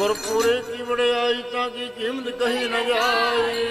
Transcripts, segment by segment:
ਗੁਰਪੂਰੇ ਕੀ ਵਡਿਆਈ ਤਾਂ ਕੀ ਕੀਮਤ ਕਹੀ ਨਾ ਜਾਈ।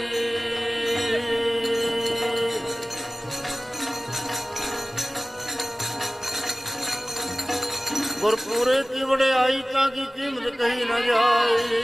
ਗੁਰਪੂਰੇ ਕੀ ਵਡਿਆਈ ਤਾਂ ਕੀ ਕੀਮਤ ਕਹੀ ਨਾ ਜਾਈ।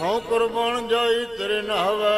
ਹਉ ਕੁਰਬਾਨ ਜਾਈ ਤੇਰੇ ਨਾਵੇ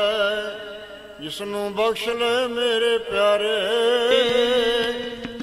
ਜਿਸ ਨੂੰ ਬਖਸ਼ ਲੈ ਮੇਰੇ ਪਿਆਰੇ।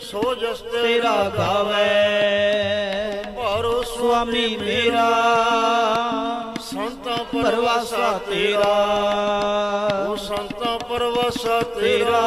ਸੋ ਜਸ ਤੇਰਾ ਗਾਵੇ। ਸੁਆਮੀ ਮੇਰਾ। ਸੰਤਾਂ ਪਰਵਾਸਾ ਤੇਰਾ। ਤੇਰਾ ਉਹ ਸੰਤਾਂ ਪਰਵਾਸਾ ਤੇਰਾ।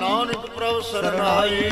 ਨਾਨਕ ਪ੍ਰਭ ਸਰਨਾਈ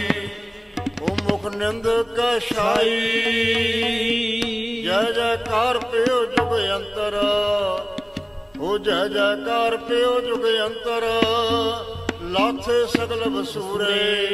ਓ ਮੁਖ ਨਿੰਦ ਕਾ ਛਾਈ। ਜੈ ਜੈਕਾਰ ਪਿਓ ਜੁਗ ਅੰਤਰ। ਹੋ ਜੈ ਜੈਕਾਰ ਪਿਓ ਜੁਗ ਅੰਤਰ। ਲਾਥੇ ਸਗਲ ਬਸੂਰੇ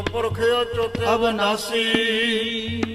ਪੁਰਖ ਅਚੁੱਤ ਅਬਨਾਸੀ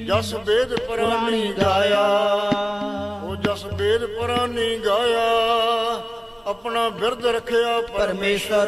ਜਸ ਵੇਦ ਪਰਾਨੀ ਗਾਇਆ। ਉਹ ਜਸ ਵੇਦ ਪਰਾਨੀ ਗਾਇਆ। ਆਪਣਾ ਬਿਰਦ ਰੱਖਿਆ ਪਰਮੇਸ਼ਰ।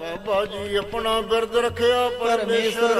ਬਾਬਾ ਜੀ ਆਪਣਾ ਬਿਰਦ ਰੱਖਿਆ ਪਰਮੇਸ਼ਰ।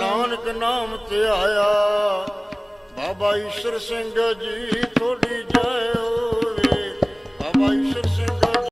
ਨਾਨਕ ਨਾਮ ਤੇ ਆਇਆ। ਬਾਬਾ ਈਸ਼ਰ ਸਿੰਘ ਜੀ ਤੁਹਾਡੀ ਜੈ